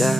yeah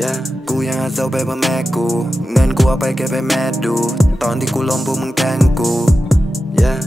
yeah กูยังหาเซลไปเพื่อแม่กู เงินกูเอาไปเก็บให้แม่ดู ตอนที่กูล้มพวกมึงแกล้งกู yeah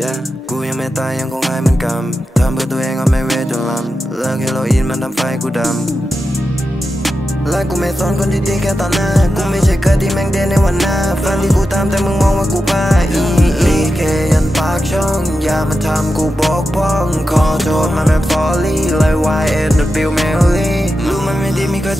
yeah กูยังไม่ตายยังคงให้มันกำทำเพื่อตัวเองก็ไม่เวทจนลำเลิกเฮโรอีนมันทำไฟกูดำและกูไม่สนคนที่ดีแค่ตอนหน้า กูไม่ใช่เคยที่แม่งเด่นในวันหน้าฟันที่กูตามแต่มึงมองว่ากูบ้าอีอีเคยันปากช่อง อย่ามาทำกูบกพร่อง ขอโทษมันเป็นฟอลลี่เลย Y N W เมลลี่รู้มัน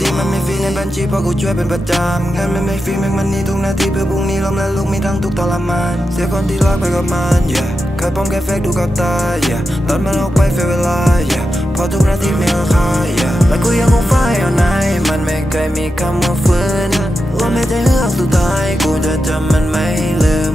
ดีมันไม่ฟรีในบัญชีเพราะกูช่วยเป็นประจำเงินมันไม่ฟรีแม่งมันนี่ทุกนาทีเพื่อพรุ่งนี้ล้มและลุกมีทั้งทุกทรมาน เสียคนที่รักไปกับมัน yeah เคยป้องแค่เฟกดูกับตา yeah ตอนมันออกไปเฟเวลา yeah พอทุกนาทีมีราคา yeah และกูยังคงไฟเอาไหนมันไม่เคยมีคำว่าฟื้นว่าไม่ใช่เรื่องสุดท้ายกูจะจำมันไม่ลืม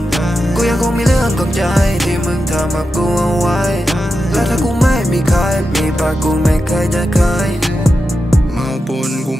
กูยังคงมีเรื่องของใจที่มึงทำกับกูเอาไว้ และถ้ากูไม่มีใครมีปากกูไม่เคยจะเคย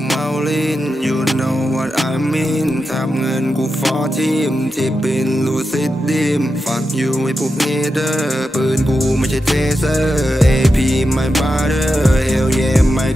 เมาลิน you know what I mean ทำเงินกูฟอทีมที่เป็นลูซิดดิม fuck you ไอ้พวกนี้เด้อปืนกูไม่ใช่เทเซอร์ AP my brother hell yeah my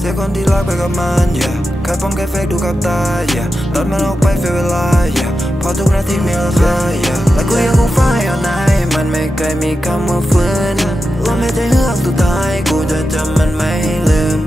เสียคนที่รักไปกับมัน yeah ใครป้องแค่เฟกดูกับตา yeah ลดมันออกไปเฟเวลา yeah พอทุกนาทีมีราคา yeah แต่กูยังคงไฟเอาไหนมันไม่เคยมีคำว่าฟื้นลมหายใจเฮือกสุดท้ายกูจะจำมันไม่ลืม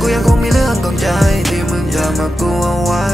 กูยังคงมีเรื่องกังใจที่มึงจะมากูเอาไว้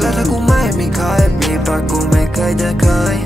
และถ้ากูไม่มีใครมีปากกูไม่เคยจะเคย